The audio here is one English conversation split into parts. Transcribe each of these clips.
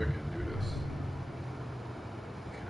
If I can do this. Can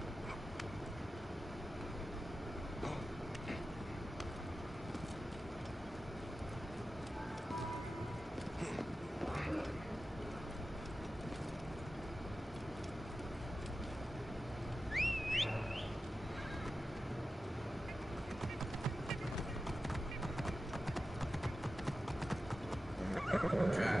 I do this? God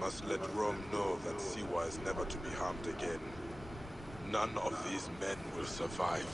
must let Rome know that Siwa is never to be harmed again. None of these men will survive.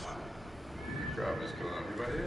Is killing everybody.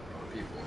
Oh, people.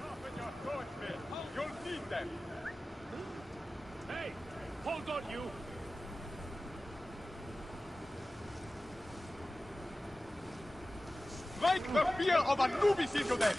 Sharpen your swords, men. You'll need them. Hey, hold on, you. The fear of Anubis into them.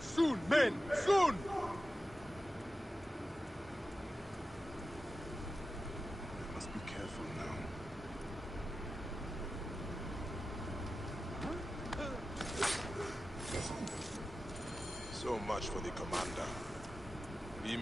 Soon, men, soon. Must be careful now. So much for the commander.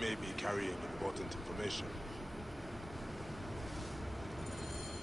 May be carrying important information.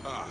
Ah,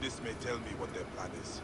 this may tell me what their plan is.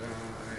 Die.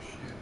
Shit.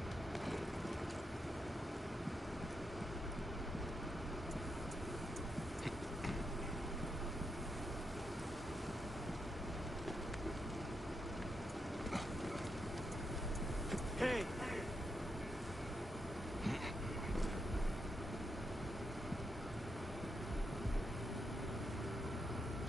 Hey,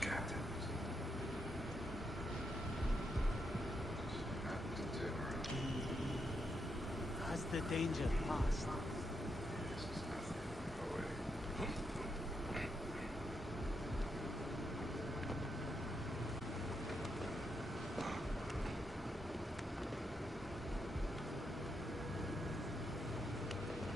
God damn it. Just have to do it. Has the danger passed?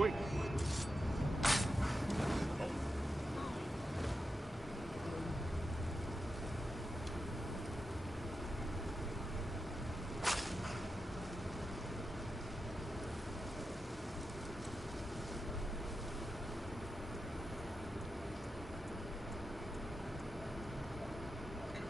Wait.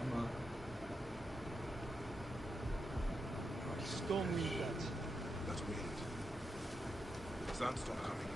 Come on. Storm wind guts. That. Sandstorm coming.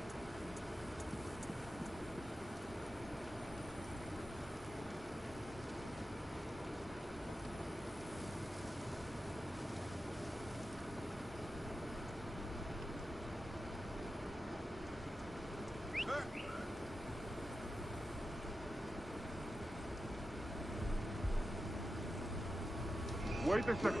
Wait a second.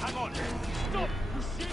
Hang on! Stop! You shit!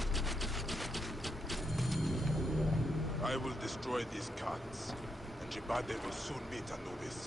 I will destroy these cats, and Jibade will soon meet Anubis.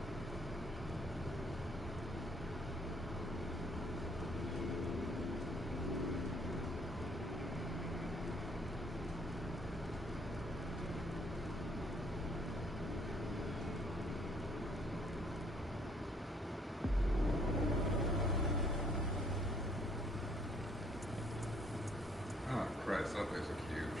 That place look huge.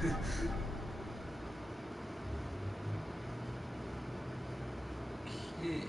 okay.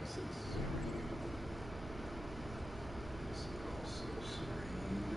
This is serene. This is also serene.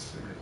Also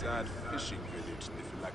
sad fishing village if you like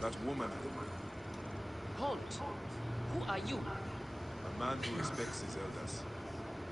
that woman Halt! Who are you? a man who respects his elders.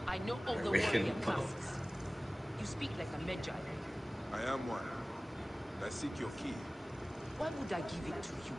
I know all the We can warrior know. classes. You speak like a Medjay. I am one. And I seek your key. Why would I give it to you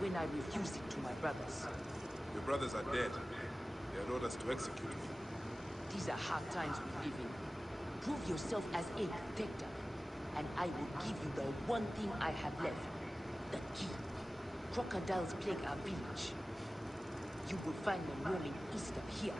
when I refuse it to my brothers? Your brothers are dead. They had orders to execute me. These are hard times we live in. Prove yourself as a protector, and I will give you the one thing I have left. The key. Crocodiles plague our village. You will find them roaming east of here.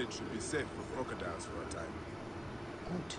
Village should be safe from crocodiles for a time. Good.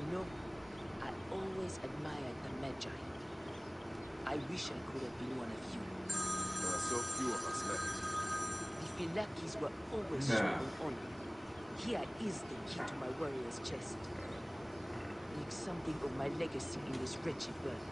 You know, I always admired the Medjay. I wish I could have been one of you. There are so few of us left. The Filakis were always Nah. showing honor. Here is the key to my warrior's chest. Make something of my legacy in this wretched world.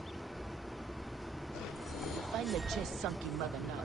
Find the chest sunk in Mother now.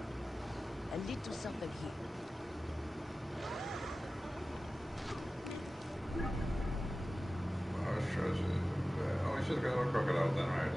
A little south of here. Oh, sure. Oh, we should have got a crocodile then, right?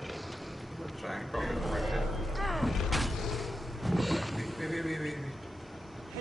A giant crocodile right there. Wait, wait, wait, wait, wait. wait. Oh,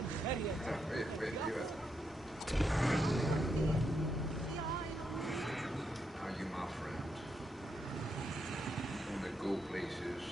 wait, wait, you. Are you my friend? Want to go places?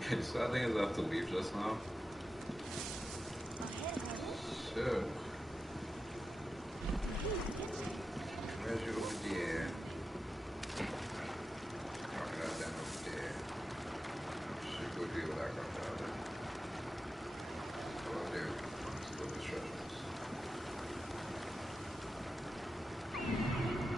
Okay, so I think I have to leave just now.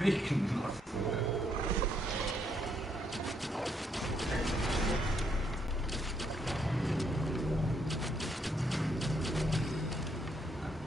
Of it. Freaking nuts.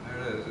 There it is.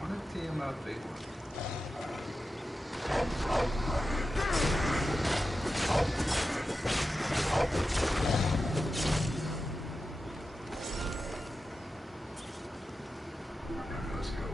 Want to team out big one. Let's go.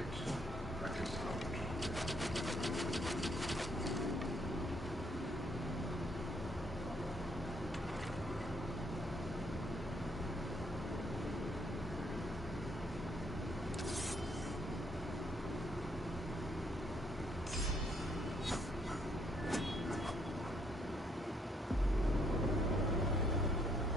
It.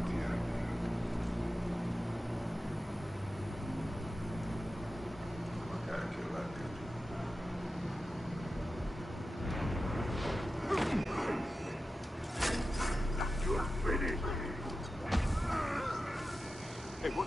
Attack on site here. I gotta kill that dude. War.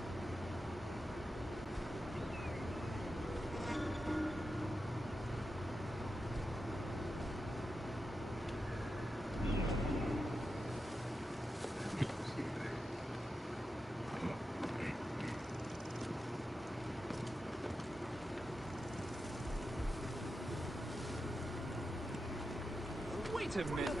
Wait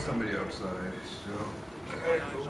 somebody outside still.